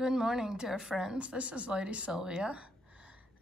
Good morning, dear friends. This is Lady Sylvia.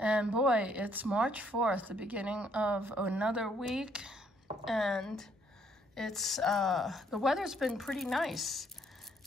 And boy, it's March 4th, the beginning of another week. And it's, uh, the weather's been pretty nice.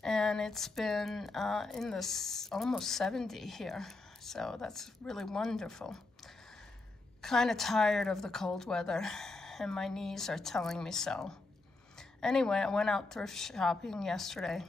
And it's been uh, in this almost 70 here. So that's really wonderful. Kind of tired of the cold weather, and my knees are telling me so. Anyway, I went out thrift shopping yesterday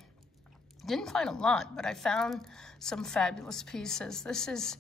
didn't find a lot, but I found some fabulous pieces. This is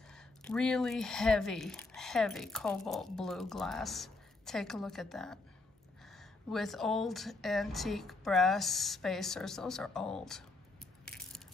really heavy, heavy cobalt blue glass. Take a look at that. With old antique brass spacers. Those are old.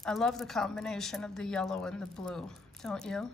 I love the combination of the yellow and the blue, don't you?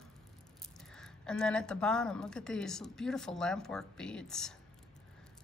And then at the bottom, look at these beautiful lampwork beads.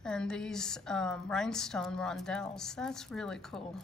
And these um, rhinestone rondelles. That's really cool.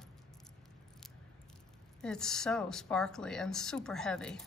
It's so sparkly and super heavy.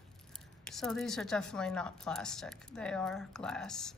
So these are definitely not plastic. They are glass.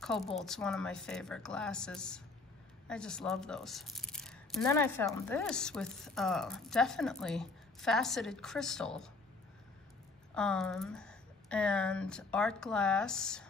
Cobalt's one of my favorite glasses. I just love those. And then I found this with uh, definitely faceted crystal um, and art glass.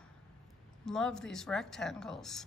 Love these rectangles.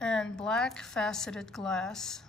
And black faceted glass.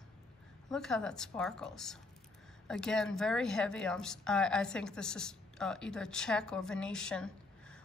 Look how that sparkles. Again, very heavy. Um, I, I think this is uh, either Czech or Venetian,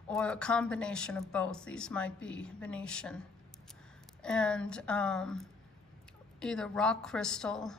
or a combination of both. These might be Venetian. And um, either rock crystal.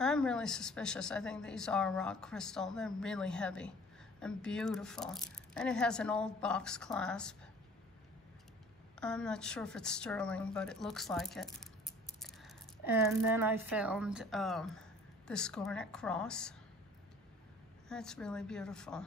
I'm really suspicious. I think these are rock crystal. They're really heavy and beautiful. And it has an old box clasp. I'm not sure if it's sterling, but it looks like it. And then I found um, this garnet cross. That's really beautiful.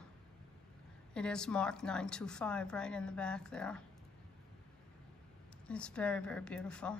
It is marked 925 right in the back there. It's very, very beautiful.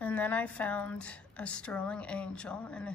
And then I found a sterling angel, and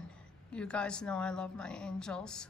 you guys know I love my angels.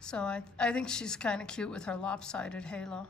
So I, I think she's kind of cute with her lopsided halo.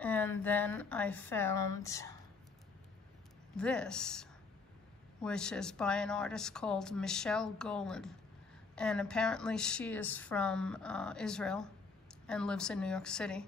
And then I found this which is by an artist called Michal Golan. And apparently she is from uh, Israel and lives in New York City.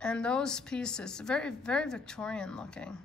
And those pieces, very, very Victorian looking.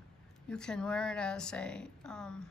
You can wear it as a, um,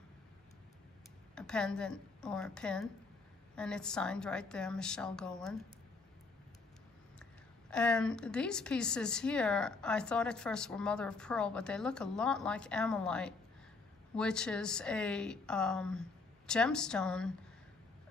a pendant or a pin. And it's signed right there, Michal Golan. And these pieces here, I thought at first were mother of pearl, but they look a lot like ammonite which is a um, gemstone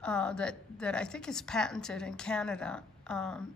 uh, that, that I think is patented in Canada. Um,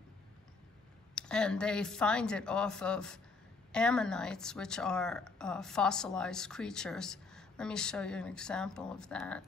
and they find it off of ammonites, which are uh, fossilized creatures. Let me show you an example of that.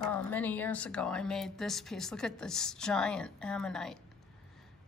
Uh, many years ago, I made this piece. Look at this giant ammonite.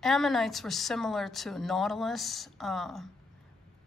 Ammonites were similar to nautilus.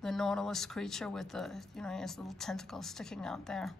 The nautilus creature with the, you know, has little tentacles sticking out there.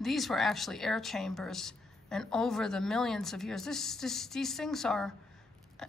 These were actually air chambers, and over the millions of years, this, this, these things are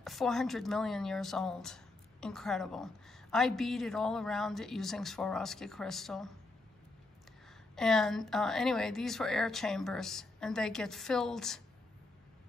400 million years old. Incredible. I beaded all around it using Swarovski crystal. And uh, anyway, these were air chambers, and they get filled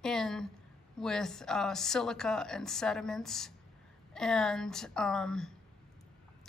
in with uh, silica and sediments. And um,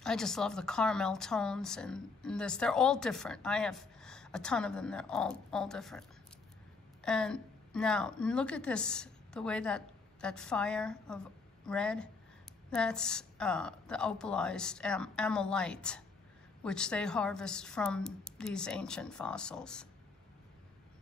I just love the caramel tones and, this. They're all different. I have a ton of them. They're all, all different. And now, look at this, the way that, that fire of red, that's uh, the opalized am ammonite, which they harvest from these ancient fossils.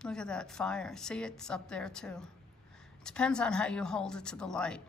Look at that fire. See, it's up there too. It depends on how you hold it to the light.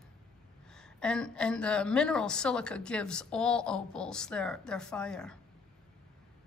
And, and the mineral silica gives all opals their, their fire,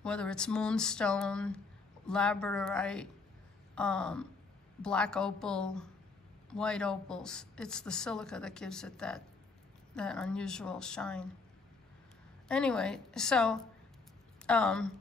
whether it's moonstone, labradorite, um, black opal, white opals. It's the silica that gives it that, that unusual shine. Anyway, so um,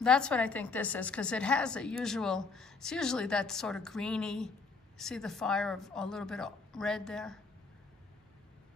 that's what I think this is because it has a usual, it's usually that sort of greeny, see the fire of a little bit of red there?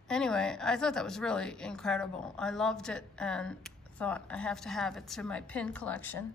Anyway, I thought that was really incredible. I loved it and thought I have to have it to my pin collection.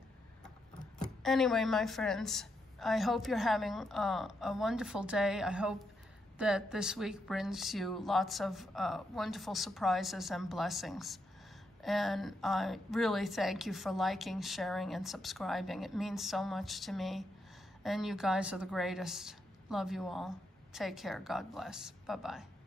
Anyway, my friends, I hope you're having uh, a wonderful day. I hope that this week brings you lots of uh, wonderful surprises and blessings. And I really thank you for liking, sharing, and subscribing. It means so much to me. And you guys are the greatest. Love you all. Take care. God bless. Bye bye.